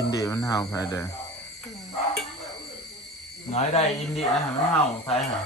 อินเดียมันเห่าไปเด้อน้อยได้อินเดียนะมันเห่าไปหะ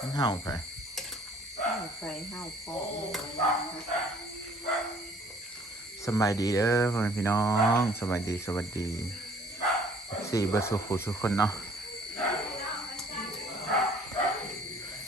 มันเห่าไปห้าวใส่ห้าพอสบายดีเด้อพ่อแม่พี่น้องสบายดีสวัสดีสี่เบอร์สุขุสุขคนเนาะ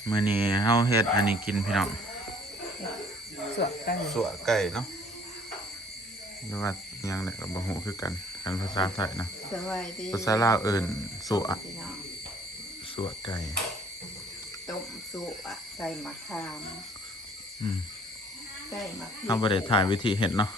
มื้อนี้เฮาเฮ็ดอันนี้กินพี่น้อง สวดกันสัวไก่เนาะหรือว่าอิหยังเนี่ยก็บ่ฮู้คือกันกันภาษาไทยเนาะสวัสดีภาษาลาวเอิ้นสัวพี่น้องสัวไก่ ต้มสุอะใส่มะขามอืมใส่มะพริกเฮาบ่ได้ถ่ายวิธีเฮ็ดเนาะ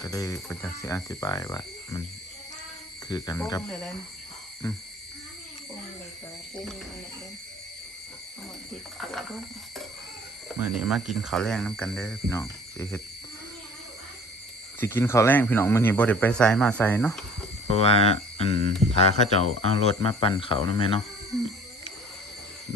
ก็ได้เป็นจักสิอธิบายว่า มันคือกันปรุกับงเลยเลยอืม ปรุงเลยก็ปรุงอะไรเลยเอามาพริกขัวด้วย มื่อนี้มากินข้าวแรงน้ำกันเด้อพี่น้องสิเฮ็ดสิกินข้าวแรงพี่น้องมื่อนี้บ่ได้ไปไสมาไสเนาะเพราะว่าอันพาเข้าเจ้าเอารถมาปั่นเขาวเนาะแม่เนาะ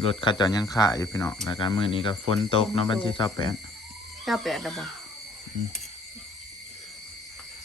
รถเข้าเจ้ายังขาอยู่พี่น้องแล้วก็มื่อนี้ก็ฝนตกเนาะวันที่28เก้าแปดแล้วบ่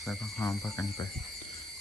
ใส่ผักหอมพักกันไป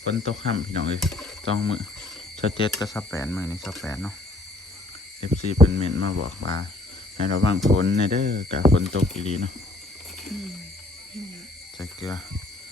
ฝนตกค่ำพี่น้องเอ้ยจ้องมือชาเจ็ดก็28มื้อนี้28เนาะ FC เพิ่นเม้นมาบอกว่า ให้ระวังฝนในเด้อกะฝนตกอีหลีเนาะใส่เกลือ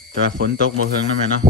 แต่ว่าฝนตกบ่เฮิงแล้วแม่เนาะ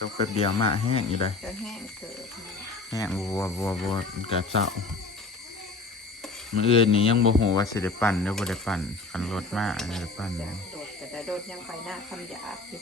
ตกแป๊บเดียวมาแห้งอยู่เลยจะแห้งเกิดแห้งบัวบัวบัวมันกับเศร้ามื้ออื่นนี่ยังบ่ฮู้ว่าสิได้ปั่นหรือบ่ได้ปั่นคันรถมาอันนี้ได้ปั่นอยากโดดแต่ได้โดดยังไปหน้าคำหยาบอยู่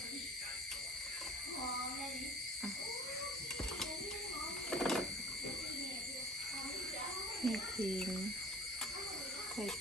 นี่ทิ้ง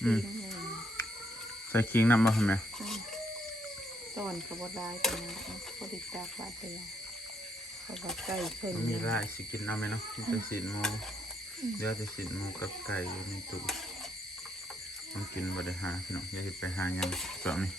ใส่ทิ้งเลยใส่ขิงนำบ่คั่นแม่ตอนกระบอกได้ตรงนั้นนะพอดีตากบาดเดียวกระบอกไก่เพิ่งมีหลายสิกินเอาแม่เนาะกินแต่สินหมูเหลือแต่สินหมูกับไก่อยู่ในตู้ต้องกินบ่ได้หาพี่น้องอย่าเฮ็ดไปหาหยังเจ้านี่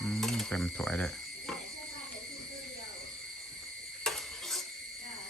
อืมเต็มถ้วยเลย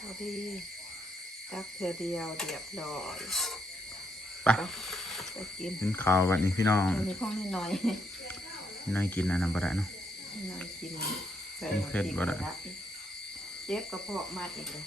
พอ ดีตักเธอเดียวเรียบร้อยไปไปกินกินข้าววันนี้พี่น้องอันนี้ของนิดหน่อยนายกินอันนั้นบ่ได้เนาะนิดหน่อยกินใส่กินเผ็ดบ่ได้เจ็บกระเพาะมัดอีกเลย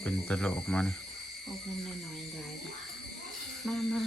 เป็นตลกมาเนี่ยเอาเพิ่มนิดหน่อยได้ดิมามา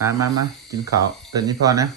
มามามากินข้าวเตินนี้พอนะ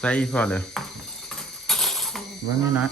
ใส่อีกพอเลยวันนี้นะ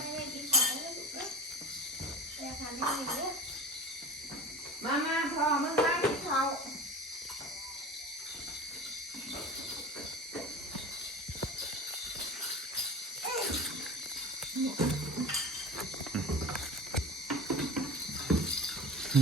มามาพอมึงมากินข้าว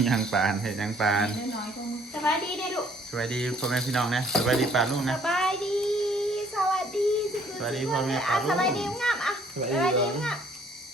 ยังปานเห็นยังปานนิดหน่อยก็มึงสบายดีเด้อลูกสวัสดีพ่อแม่พี่น้องนะสวัสดีปานลูกสนะ บาย วัสดีพ่อแม่อะปลาลูกสบายดีงามอะสบายดีงาม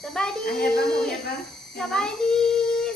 สบายดีอะเฮ็ดบ้างลูกเฮ็ดบ้างสบายดี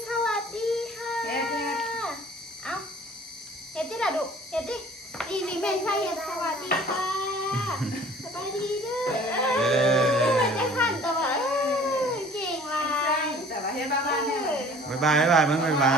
สวัสดีค่ะเฮ็ดเฮ็ดเอาเฮ็ดดิล่ะลูกเฮ็ดดิอีนี่แม่ใช่เฮ็ดสวัสดีค่ะ สบายดีเด้อเออมันจะขันแต่ว่าเออเก่งหลายแต่ว่าเฮ็ดบ้างบ้างเนี่ยบ๊ายบายบ๊ายบายมึงบ๊ายบาย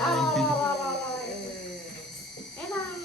เอาเอาเอาเอาเอา เออ บ๊ายบาย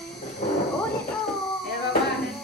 โอ้เฮ็ดโอ้ เฮ็ดบ้างบ้างเนี่ย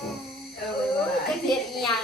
เออ เอ เออ อจะเฮ็ดอีหยัง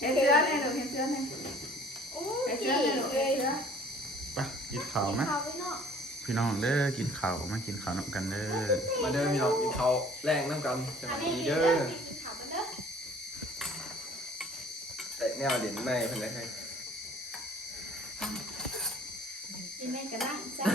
เฮ็ดเสื้อเนี่ยลูกเฮ็ดเสื้อเนี่ย โอ้ เฮ็ดเสื้ เก่ อง เนี่ยลูก เล เฮ็ด ย เสื้อ ไป กินข้าวไหมเอาไปเนาะพี่น้องเด้อกินข้าวมากินข้าวน้ำกันเด้อมาเด้อพี่น้องกินข้าวแรงน้ำกันสวัสดีเด้อแต่แนวเด่นไม่เพิ่นเลยให้กินแม่กันนั่งจ้า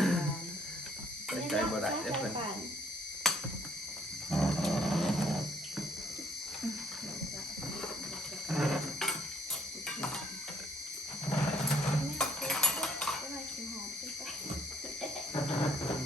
ไว้ใจบ่ได้เด้อเพิ่น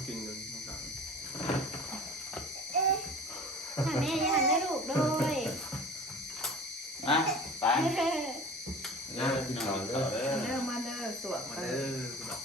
กินกันน้ำกัน หันแม่อย่าหันได้ลูกโดย มาไป เออ เด้อพี่น้องกินข้าวเด้อ เด้อมาเด้อสวด มา มา เด้ เด้อ อพี่น้อง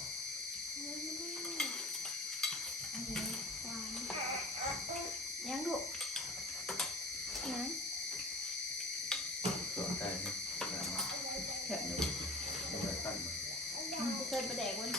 ดินประแดกวัน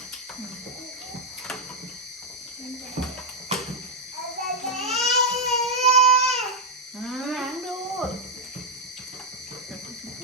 หางดู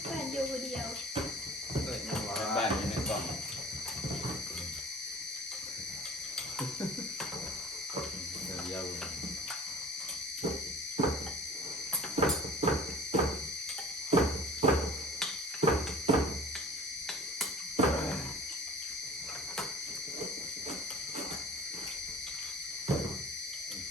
แฟนอยู่คนเดียว เกิดยังว่า บ้านอยู่ในกล่องเดียว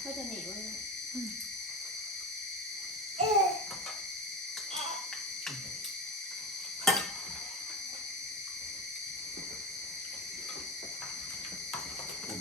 เขาจะหนีวันนี้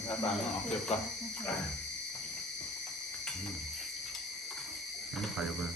ผมถ้าบางก็ออกเก็บก่อนนั่นขออยู่เบอร์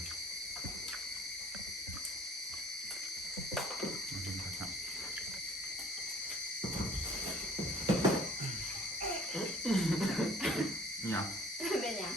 มากินข้าวเนี่ยเป็นยัง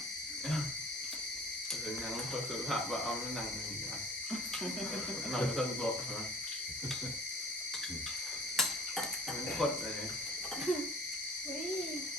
ถึงยังก็คือภาพว่าเอาไม่นั่งนี่ครับนั่งเส้นโต๊ะใช่ไหมมันโคตรเลยเฮ้ย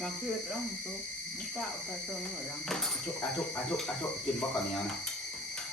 มาคือต้องซุปมันก็เอาไปตรงหัวลังจุอาจุอาจุอาจุกินบ่ข้าวเหนียวนะ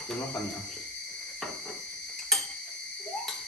กินบ่ข้าวเหนียว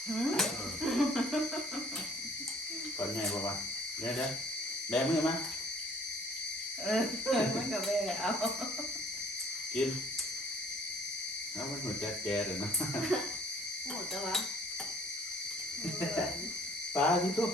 หืมก่อนใหญ่บ่วะเดี๋ยวเดี๋ยวแบมือมาเออมันก็แบ่เอากินแล้วมันหัวแก่แก่เลยนะหมดแต่ว่า ปลาที่ตุ๊ก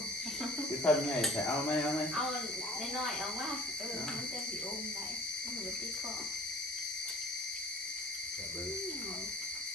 ที่ทำไงแต่เอาไหมเอาไหมเอาน้อยๆเอาว่าเออมันจะสีอมไหนมันหัวตีคอเจ็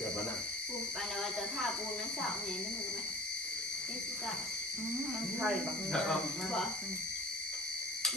บแล้วนะปูปานว่าจะท่าปูนะสาวเนี่ยนี่มึงไหมนี่สิจ้ะอืมมันไข่แบบนี้มันบ่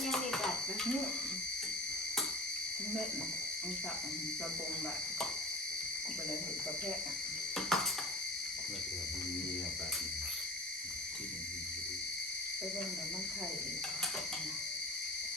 ยังเด็กกัดนะอืมเม็ดมันสับมันกระปงแบบไปเลยถึงประเภทอะไปเบิ่งแต่มันไข่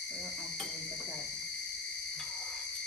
แล้วเอาปูกระจาย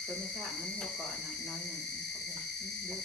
ตัวไม่ทราบมันหัวก่อนนะน้อยหนึ่งเขาบอกดู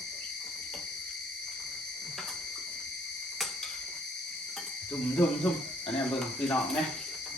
จุ่มจุ่มจุ่มอันนี้เบิ่งพี่น้องนะ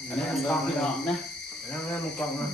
อันนี้เบิ่งพี่น้องนะแล้วแล้วมันกล้องนะ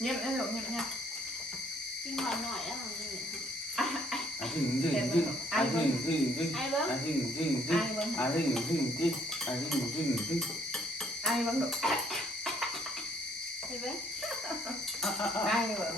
เงียบไอ้หลงเงียบเนี่ยกินหวานหน่อยแล้วมันนี่อะถึงถึงถึงอะถึงถึงถึงไอ้เบิ้งอะถึงถึงถึงไอ้เบิ้งอะถึงถึงถึ งอะถึงถึงถึงไอ้เบิ้งไอ้เบิ้งไอ้เบิ้ง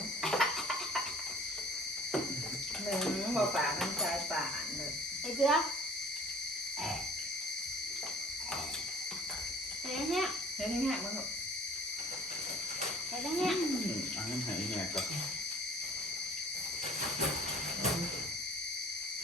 หนึ่งบ่ป่ามันใจป่านเลยไอ้เสือไอ้เนี่ยเห็นง่ายมั้งไอ้เนี่ยอะงั้นหายแหกก่อน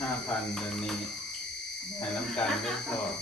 ห้าพันเดือนนี้ให้น้ำกันได้สอบ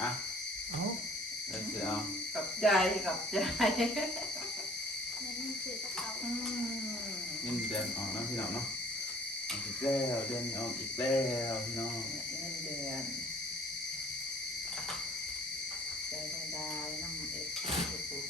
อะเอ้าเดี๋ยวจะเอากับใจกับใจมันคือกระเพราอืมเงินเดือนออกแล้วพี่น้องเนาะออกอีกแล้วเดือนนี้ออกอีกแล้วพี่น้องเงินเดือนใจได้ได้น้ำเอ็กซ์ปุ๊บ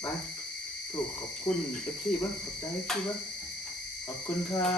ไปถูกขอบคุณเอฟซีบ้างขอบใจเอฟซีบ้าง ขอบคุณค่ะ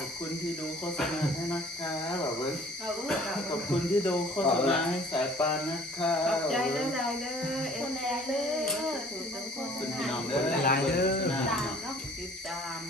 ขอบคุณที่ดูโฆษณาให้นะคะแบบเบิ้งเอาเบิ้งขอบคุณที่ดูโฆษณาให้สายปานนะคะขอบใจได้ได้เด้อเอ็คนกแรกเลยคือต้องคนคุณพี่น้องตเด้อหลายเด้อามเนาะติดตาม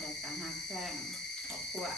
อยากต่างหากแข้งขอบคุณ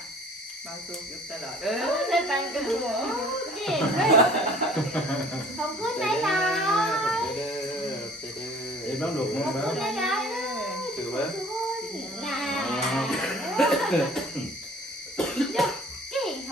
บาสุกอยู่ตลอดเอเอออเดินไปกันหัวเก่งเลยขอบคุณหลายเด้อเด้อเอ็มต้องดูๆมั้ขอบงคุณหบ้างลายๆเลยถือว่า ทุกคนน่าเดี๋ยวเก่งค่ะ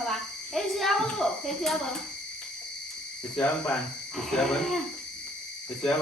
วะเฮ้ยเสื้อเบิ้งลูกเฮ้ยเสื้อเบิ้งติดเชื้อบ้างปานติดเชื้อเบิ้งติดเชื้อเ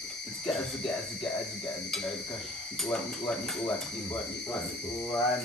บิ้งเฮ้ยเสื้อเบิ้งเป็นได้หรือไม่ได้ครับเป็นแต่ถูกผมบ่ลูกวะแล้วระบบบายบายบายบายแล้วง่ายหรอสกะสกะสกะสสกะสกะสกะสกะสกะสกะอ้วนอ้วนนี่อ้วนกินอ้วนนี่อ้วนนี่อ้วน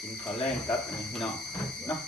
กินข้าวแรงกับอันนี้พี่น้องเนาะ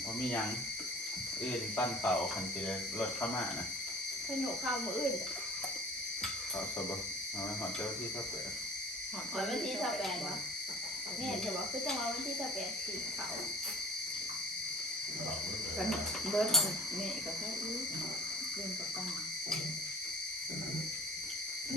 เพราะมีหยังเอื้นปั้นเป่าคันจะได้รถเข้ามานะขยโยข้าวมืออื่นเขาสบเอาไว้หอดเจ้าที่เขาเปิดหอดวันวันที่สิบแปดวะแม่จะบอกคือจังหวะวันที่สิบแปดสีเขากันเบิร์ดนี่ก็แค่อื้อ เรื่องกับปัง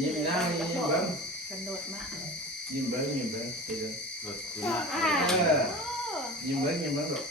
ยิ้มได้ยิ้มเบิ้งกันโดดมายิ้มเบิ้งยิ้มเบิ้งตีเลยรถสีมาอ่าเออยิ้มเบิ้งยิ้มเบิ้งหรอก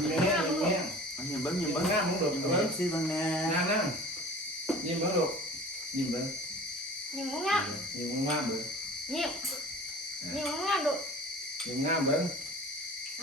ยิ้มแง่ยิ้มแง่อันนี้เบิ้งยิ้มเบิ้เบิ้งงหน้ามึงหลบยิ้มเบิ้เบิ้งงสิเบิ้งแน่นั่งนั่งยิ้มเบิ้งหลบยิ้มเบิ้งยิ้มงามยิ้มงามเบิ้งยิ้มยิ้มงามดุยิ้มงามเบิ้ง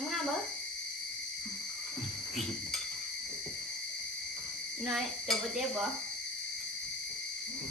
งามเบ้อ น้อยจะบ่เจ็บบ่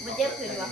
บ่เจ็บขึ้นบ่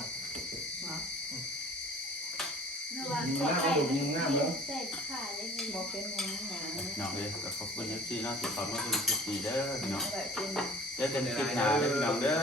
เมื่อวานยิ้มใส่งามหลบยิ้มงามเบิ้งใส่ขาได้ดีบอกเป็นหยังหยังน้องเลยก็ขอบคุณเอฟซีน้องที่ขอมาคุณคลิปดีเด้อพี่น้องอะไรเป็นเจอกันคลิปหน้าเด้อพี่น้องเด้อ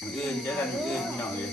มืออื่นเจอกันมืออื่นพี่น้องเลย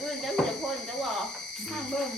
อื่นจะเสียคนจะบอกข้างเบิ่ง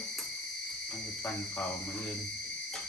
มันจะปั่นเข่ามืออื่น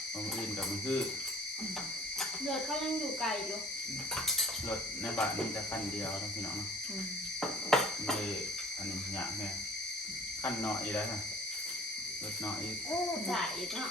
เอามืออื่นกับมือคือ เลือดเขายังอยู่ไกลอยู่รถในบ้านมีแต่คันเดียวนะพี่น้องเนาะอืมเลยอันนี้หยาบแน่คันหน่อยแล้วนะรถหน่อยอีกเออจ่ายอีกเนาะ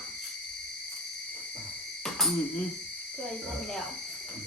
อืมอืมเคยคนแล้ว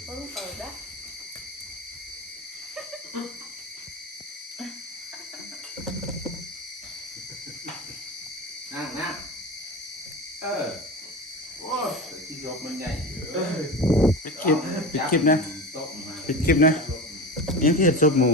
เพิ่งเปิดละนั่งนั่งเออโอ้ที่ ยกมันใหญ่ปิดคลิปปิดคลิปนะตกมาปิดคลิปนะ ยังที่เห็ดซุปหมู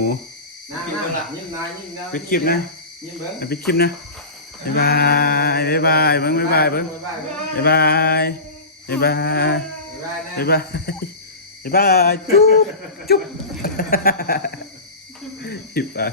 นั่งนั่งยิ้มนายยิ้มนะปิดคลิปนะยิ้มเบิ้งปิดคลิปนะบ๊ายบายบ๊ายบายเบิ้งบ๊ายบายเบิ้งบ๊ายบายบ๊ายบายบ๊ายบายบ๊ายบายนะ บ๊ายบายบ๊ายบายจุ๊บจุ๊บผิดปะ